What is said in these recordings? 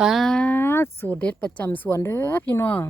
ป้าสูตรเด็ดประจำสวนเด้อพี่น้อง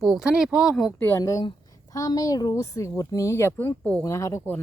ปลูกท่านให้พ่อหกเดือนเบิ่งถ้าไม่รู้สูตรนี้อย่าเพิ่งปลูกนะคะ ทุกคน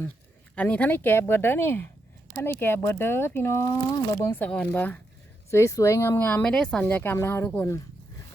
อันนี้ท่านให้แก่เบิดเด้อนี่ ท่านให้แก่เบิดเด้อพี่น้องเราเบิ่งสะอ่อนบ่สวยๆงามๆไม่ได้สัญญกรรมนะคะทุกคน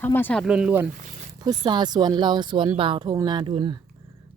ธรรมชาติล้วนๆพุทราสวนเราสวนบ่าวทงนาดุล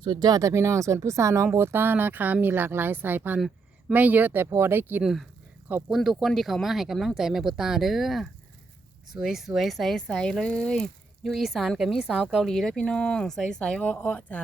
สุดยอดแต่พี่น้องสวนพุทราน้องโบต้านะคะ มีหลากหลายสายพันธุ์ ไม่เยอะแต่พอได้กิน ขอบคุณทุกคนที่เขามาให้กำลังใจแม่โบต้าเด้อ สวยสวยใสใสๆเลย อยู่อีสานกับมีสาวเกาหลีด้วยพี่น้อง ใสใสๆอ้อๆจ้ะ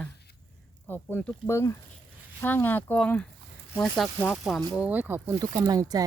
ขอบคุณทุกเบิ้งผ้างากองหัวซักหัวขวามโอ้ยขอบคุณทุกกำลังใจ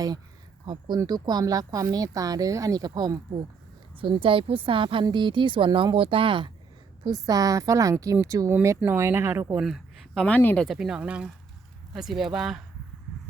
ขอบคุณทุกความรักความเมตตาเด้ออันนี้ก็พร้อมปลูก สนใจพุทราพันธุ์ดีที่สวนน้องโบต้าพุทราฝรั่งกิมจูเม็ดน้อยนะคะ ทุกคนประมาณนี้เดี๋ยวจะพี่น้องนั่งเราสิแบบว่า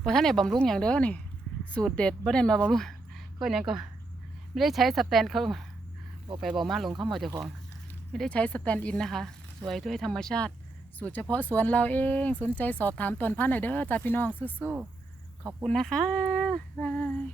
พอท่านในบำรุงอย่างเด้อนี่สูตรเด็ดบ่ได้มาบำรุงก็อย่างก็ ไม่ได้ใช้สแตนเขาบอกไปบอกมาหลงเข้ามาเจ้าของ ไม่ได้ใช้สแตนอินนะคะ สวยด้วยธรรมชาติ สูตรเฉพาะสวนเราเอง สนใจสอบถามตนพันหน่อยเด้อจ้าพี่น้องสู้ๆขอบคุณนะคะบาย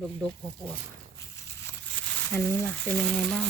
ดกดกปวกๆอันนี้ล่ะเป็นยังไงบ้าง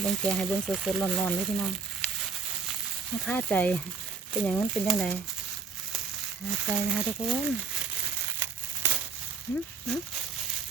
เบิ้งแกให้เบิ้งสดๆร้อนๆเลยพี่น้องมันค่าใจเป็นอย่างนั้นเป็นยังไง หาใจนะคะทุกคน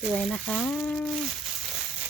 สวยนะคะ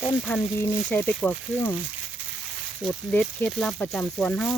ต้นพันธุ์ดีมีชัยไปกว่าครึ่งสูตรเด็ดเคล็ดลับประจำสวนเฮา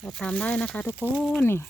สอบถามได้นะคะ ทุกคนนี่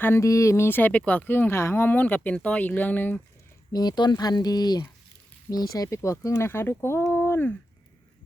พันธุ์ดีมีชัยไปกว่าครึ่งค่ะฮอร์โมนกับเป็นต่ออีกเรื่องหนึ่งมีต้นพันธุ์ดี มีชัยไปกว่าครึ่งนะคะ ทุกคน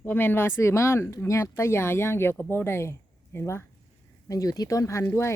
ว่าแมนวาซื้อมาเนี่ยตะยาย่างเดียวกับโบได้เห็นปะมันอยู่ที่ต้นพันธุ์ด้วย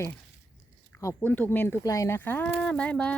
ขอบคุณทุกเมนทุกไลน์นะคะ บ๊ายบา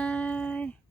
ย